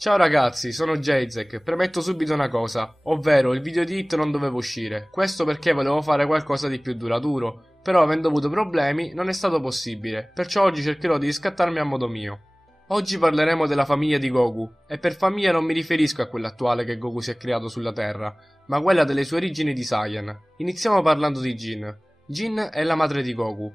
Ciao ragazzi, sono Jayzek. Premetto subito una cosa, ovvero il video di Hit non doveva uscire. Questo perché volevo fare qualcosa di più duraturo, però avendo avuto problemi non è stato possibile, perciò oggi cercherò di riscattarmi a modo mio. Oggi parleremo della famiglia di Goku, e per famiglia non mi riferisco a quella attuale che Goku si è creato sulla Terra, ma quella delle sue origini di Saiyan. Iniziamo parlando di Jin. Jin è la madre di Goku.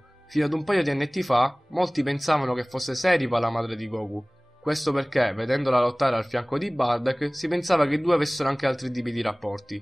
Fino ad un paio di annetti fa, molti pensavano che fosse Seripa la madre di Goku. Questo perché, vedendola lottare al fianco di Bardak, si pensava che i due avessero anche altri tipi di rapporti.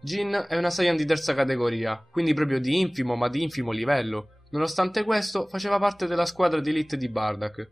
Jin è una Saiyan di terza categoria, quindi proprio di infimo ma di infimo livello. Nonostante questo, faceva parte della squadra di elite di Bardak.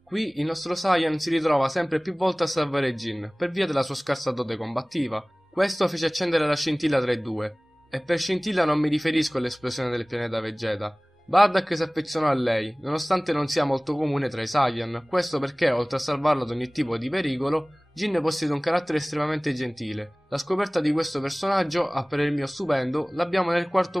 Qui il nostro Saiyan si ritrova sempre più volte a salvare Jin per via della sua scarsa dote combattiva. Questo fece accendere la scintilla tra i due. E per scintilla non mi riferisco all'esplosione del pianeta Vegeta. Bardak si affezionò a lei, nonostante non sia molto comune tra i Saiyan, questo perché, oltre a salvarlo da ogni tipo di pericolo, Jin possiede un carattere estremamente gentile. La scoperta di questo personaggio, a parere mio stupendo, l'abbiamo nel quarto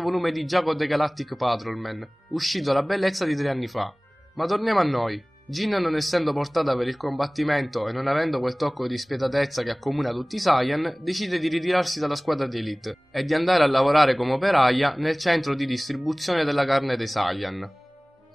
volume di Jago the Galactic Patrolman, uscito alla bellezza di tre anni fa. Ma torniamo a noi. Jin non essendo portata per il combattimento e non avendo quel tocco di spietatezza che accomuna tutti i Saiyan, decide di ritirarsi dalla squadra di Elite e di andare a lavorare come operaia nel centro di distribuzione della carne dei Saiyan.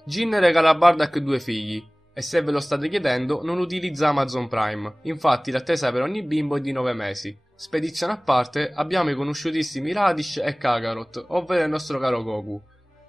Jin regala a Bardak due figli, e se ve lo state chiedendo non utilizza Amazon Prime, infatti l'attesa per ogni bimbo è di 9 mesi. Spedizione a parte, abbiamo i conosciutissimi Radish e Kakarot, ovvero il nostro caro Goku,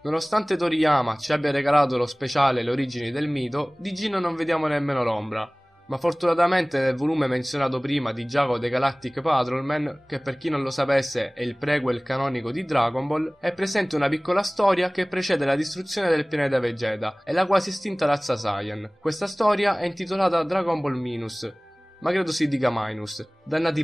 Nonostante Toriyama ci abbia regalato lo speciale Le origini del mito, di Gino non vediamo nemmeno l'ombra. Ma fortunatamente nel volume menzionato prima di Jago The Galactic Patrolman, che per chi non lo sapesse è il prequel canonico di Dragon Ball, è presente una piccola storia che precede la distruzione del pianeta Vegeta e la quasi estinta razza Saiyan. Questa storia è intitolata Dragon Ball Minus, ma credo si dica Minus, dannati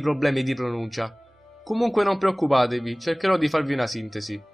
problemi di pronuncia. Comunque non preoccupatevi, cercherò di farvi una sintesi.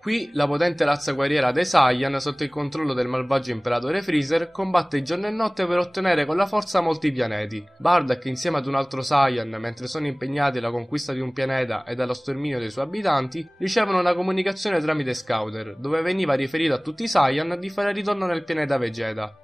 Qui la potente razza guerriera dei Saiyan, sotto il controllo del malvagio imperatore Freezer, combatte giorno e notte per ottenere con la forza molti pianeti. Bardak insieme ad un altro Saiyan, mentre sono impegnati alla conquista di un pianeta e allo sterminio dei suoi abitanti, ricevono una comunicazione tramite Scouter, dove veniva riferito a tutti i Saiyan di fare ritorno nel pianeta Vegeta.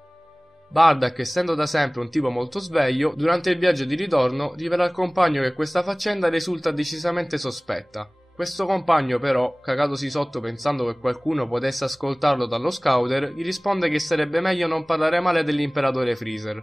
Bardak, essendo da sempre un tipo molto sveglio, durante il viaggio di ritorno rivela al compagno che questa faccenda risulta decisamente sospetta. Questo compagno però, cagatosi sotto pensando che qualcuno potesse ascoltarlo dallo scouter, gli risponde che sarebbe meglio non parlare male dell'imperatore Freezer.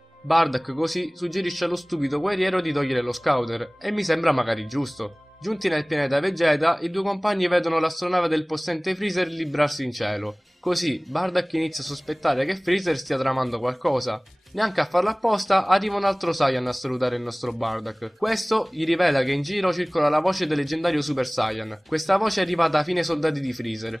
Bardak così suggerisce allo stupido guerriero di togliere lo scouter, e mi sembra magari giusto. Giunti nel pianeta Vegeta, i due compagni vedono l'astronave del possente Freezer librarsi in cielo. Così, Bardak inizia a sospettare che Freezer stia tramando qualcosa, Neanche a farlo apposta, arriva un altro Saiyan a salutare il nostro Bardak. Questo gli rivela che in giro circola la voce del leggendario Super Saiyan. Questa voce è arrivata fino ai soldati di Freezer,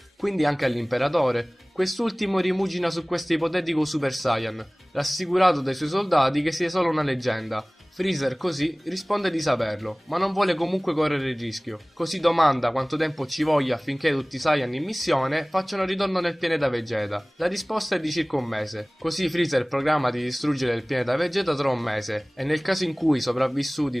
quindi anche all'imperatore. Quest'ultimo rimugina su questo ipotetico Super Saiyan, rassicurato dai suoi soldati che sia solo una leggenda, Freezer così risponde di saperlo, ma non vuole comunque correre il rischio. Così domanda quanto tempo ci voglia affinché tutti i Saiyan in missione facciano ritorno nel pianeta Vegeta. La risposta è di circa un mese. Così Freezer programma di distruggere il pianeta Vegeta tra un mese e nel caso in cui i sopravvissuti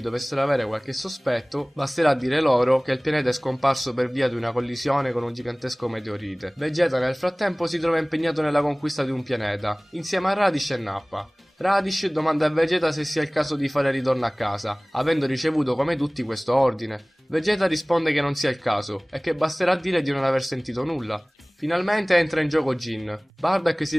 dovessero avere qualche sospetto, basterà dire loro che il pianeta è scomparso per via di una collisione con un gigantesco meteorite. Vegeta nel frattempo si trova impegnato nella conquista di un pianeta, insieme a Radish e Nappa. Radish domanda a Vegeta se sia il caso di fare ritorno a casa, avendo ricevuto come tutti questo ordine. Vegeta risponde che non sia il caso e che basterà dire di non aver sentito nulla. Finalmente entra in gioco Jin. Bardak si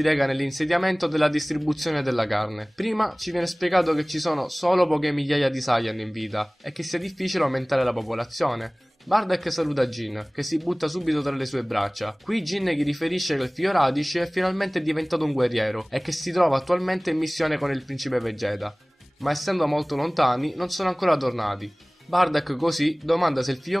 reca nell'insediamento della distribuzione della carne. Prima ci viene spiegato che ci sono solo poche migliaia di Saiyan in vita e che sia difficile aumentare la popolazione. Bardak saluta Jin, che si butta subito tra le sue braccia. Qui Jin gli riferisce che il figlio Radish è finalmente diventato un guerriero e che si trova attualmente in missione con il principe Vegeta. Ma essendo molto lontani, non sono ancora tornati. Bardak così domanda se il figlio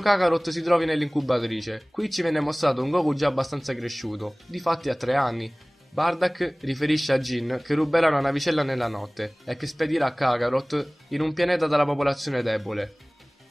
Kakarot si trovi nell'incubatrice. Qui ci viene mostrato un Goku già abbastanza cresciuto, difatti a 3 anni. Bardak riferisce a Jin che ruberà una navicella nella notte e che spedirà Kakarot in un pianeta dalla popolazione debole.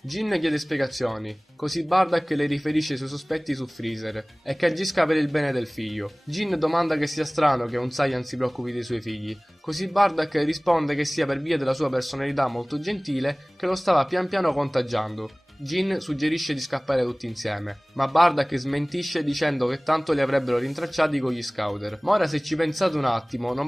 Jin chiede spiegazioni, così Bardak le riferisce i suoi sospetti su Freezer e che agisca per il bene del figlio. Jin domanda che sia strano che un Saiyan si preoccupi dei suoi figli, così Bardak risponde che sia per via della sua personalità molto gentile che lo stava pian piano contagiando. Jin suggerisce di scappare tutti insieme, ma Bardak smentisce dicendo che tanto li avrebbero rintracciati con gli scouter. Ma ora se ci pensate un attimo, non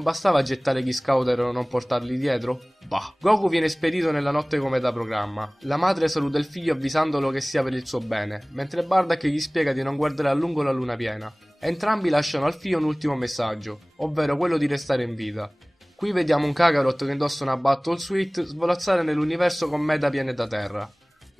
bastava gettare gli scouter o non portarli dietro? Bah. Goku viene spedito nella notte come da programma. La madre saluta il figlio avvisandolo che sia per il suo bene, mentre Bardak gli spiega di non guardare a lungo la luna piena. Entrambi lasciano al figlio un ultimo messaggio, ovvero quello di restare in vita. Qui vediamo un Kakarot che indossa una Battle Suite svolazzare nell'universo con meta pianeta Terra.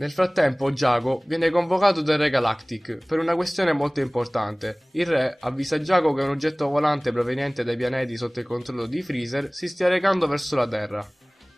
Nel frattempo, Jago viene convocato dal Re Galactic per una questione molto importante. Il re avvisa Jago che un oggetto volante proveniente dai pianeti sotto il controllo di Freezer si stia recando verso la Terra.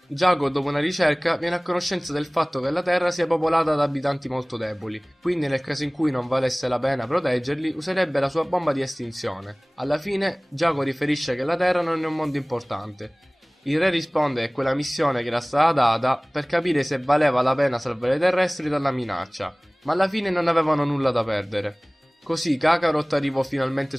Jago, dopo una ricerca, viene a conoscenza del fatto che la Terra sia popolata da abitanti molto deboli, quindi nel caso in cui non valesse la pena proteggerli, userebbe la sua bomba di estinzione. Alla fine, Jago riferisce che la Terra non è un mondo importante. Il re risponde che quella missione che era stata data per capire se valeva la pena salvare i terrestri dalla minaccia, ma alla fine non avevano nulla da perdere. Così Kakarot arrivò finalmente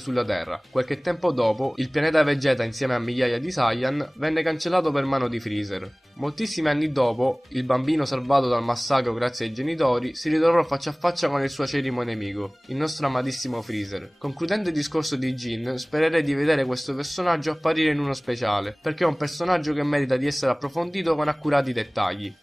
sulla Terra. Qualche tempo dopo, il pianeta Vegeta insieme a migliaia di Saiyan venne cancellato per mano di Freezer. Moltissimi anni dopo, il bambino salvato dal massacro grazie ai genitori si ritrovò faccia a faccia con il suo acerimo nemico, il nostro amatissimo Freezer. Concludendo il discorso di Jin, spererei di vedere questo personaggio apparire in uno speciale, perché è un personaggio che merita di essere approfondito con accurati dettagli.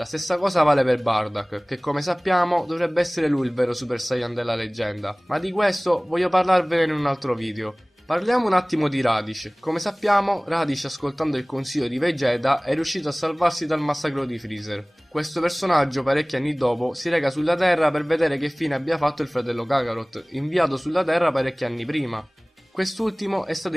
La stessa cosa vale per Bardak, che come sappiamo dovrebbe essere lui il vero Super Saiyan della leggenda, ma di questo voglio parlarvene in un altro video. Parliamo un attimo di Radish. Come sappiamo, Radish ascoltando il consiglio di Vegeta è riuscito a salvarsi dal massacro di Freezer. Questo personaggio parecchi anni dopo si reca sulla Terra per vedere che fine abbia fatto il fratello Kakarot, inviato sulla Terra parecchi anni prima. Quest'ultimo è stato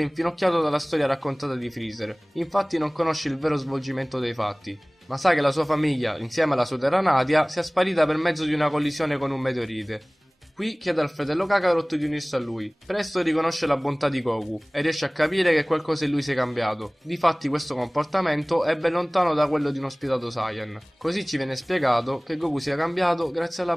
infinocchiato dalla storia raccontata di Freezer, infatti non conosce il vero svolgimento dei fatti ma sa che la sua famiglia, insieme alla sua terra natia, sia sparita per mezzo di una collisione con un meteorite. Qui chiede al fratello Kakarot di unirsi a lui. Presto riconosce la bontà di Goku e riesce a capire che qualcosa in lui si è cambiato. Difatti questo comportamento è ben lontano da quello di uno spietato Saiyan. Così ci viene spiegato che Goku sia cambiato grazie alla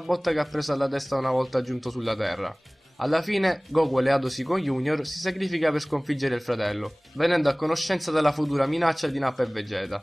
botta che ha preso alla testa una volta giunto sulla Terra. Alla fine, Goku alleatosi con Junior si sacrifica per sconfiggere il fratello, venendo a conoscenza della futura minaccia di Nappa e Vegeta.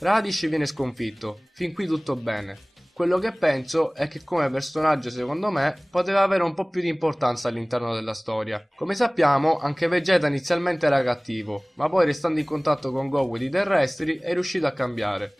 Radish viene sconfitto, fin qui tutto bene. Quello che penso è che come personaggio secondo me poteva avere un po' più di importanza all'interno della storia. Come sappiamo anche Vegeta inizialmente era cattivo, ma poi restando in contatto con Goku ed i terrestri è riuscito a cambiare.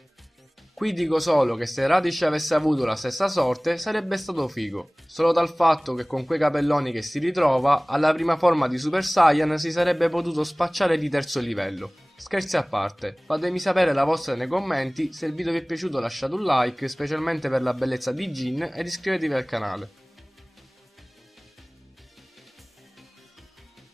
Qui dico solo che se Radish avesse avuto la stessa sorte sarebbe stato figo, solo dal fatto che con quei capelloni che si ritrova, alla prima forma di Super Saiyan si sarebbe potuto spacciare di terzo livello. Scherzi a parte, fatemi sapere la vostra nei commenti, se il video vi è piaciuto lasciate un like, specialmente per la bellezza di Jin, ed iscrivetevi al canale.